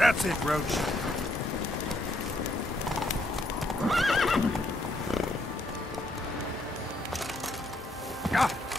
That's it, Roach. ah!